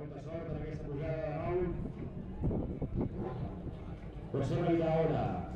Molta sort en aquesta pujada de nou. José María Hora.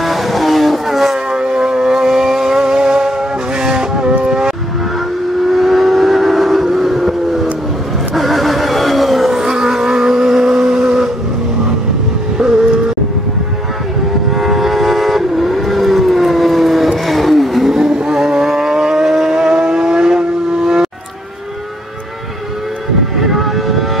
Música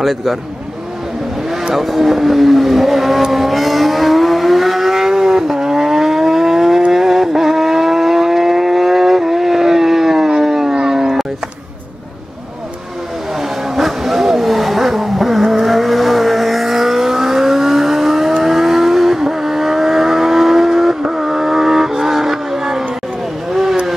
Alit Gar. Tahu?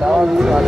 đó là